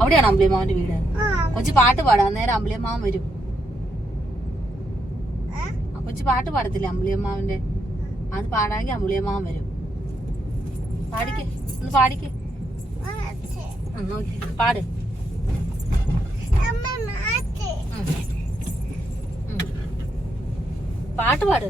അവിടെയാണ് അമ്പിളിയമ്മാവന്റെ വീട്? കൊച്ചു പാട്ട് പാടാം നേരെ അമ്പിളിയമ്മാവൻ വരും. കൊച്ചു പാട്ട് പാടത്തില്ലേ അമ്പിളിയമ്മാവന്റെ? അത് പാടാങ്കി അമ്പിളിയമ്മാവൻ വരും. പാടിക്കേ ഒന്ന് പാടിക്കേ. നോക്കി പാട്. പാട്ട് പാട്.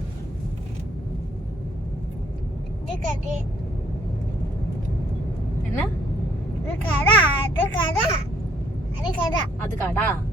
അത് കടാ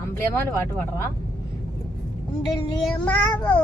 അമ്പിളിയമ്മാവന്റെ പാട്ട് പാടറാ ഉണ്ടല്ലിയമ്മാവോ.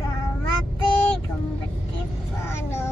കാമത്തെ കുമ്പത്തിപ്പാനോ.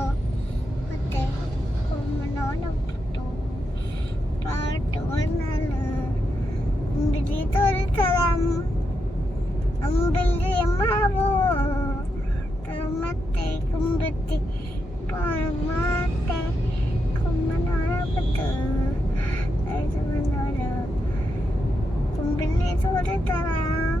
കുമ്പിളി തൊഴുത്തളം.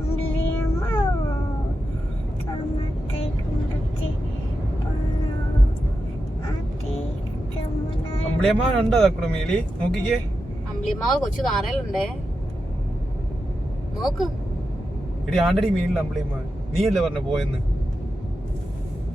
അമ്പിളിയമ്മാവോ. കാമത്തെ കുമ്പത്തി പാമാത്തെ കുമ്മനോടൊപ്പത്തു. അമ്പിളിയമ്മാവനുണ്ടോ അക്കുറമേലി നോക്കിക്കേ. അമ്പിളിയമ്മാവ് കൊച്ചു താറയിലുണ്ടേ നോക്ക്. എടി ആണ്ടടി മീനില്ല അമ്പിളിയമ്മാവൻ നീയല്ലേ പറഞ്ഞ പോയെന്ന്?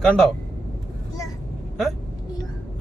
കണ്ടോ?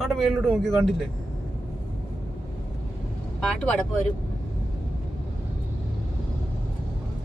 ആണ്ട മേളിലോട്ട് നോക്കി കണ്ടില്ലേ? പാട്ട് പാടപ്പോ വരും അമ്പിളി എന്നാ ഇല്ല, അമ്പിളിയമ്മാവൻ വീട്ടിൽ പോയി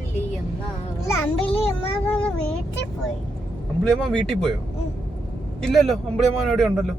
അമ്പിളിയമ്മ. വീട്ടിൽ പോയോ. ഇല്ലല്ലോ അമ്പിളിയമ്മ എവിടെ ഉണ്ടല്ലോ.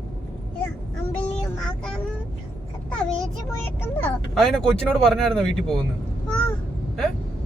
അതിനെ കൊച്ചിനോട് പറഞ്ഞായിരുന്നോ വീട്ടിൽ പോകുന്നു ആ.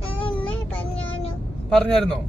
ഞാൻ എന്നെ പറഞ്ഞാനു? പറഞ്ഞായിരുന്നോ.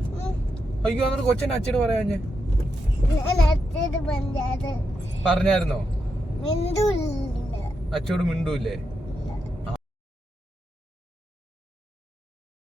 അയ്യോ എന്നിട്ട് കൊച്ചിന് അച്ഛനോട് പറയാഞ്ഞേ പറഞ്ഞായിരുന്നോ? മിണ്ടൂല്ല. അച്ഛോട് മിണ്ടൂല്ലേ?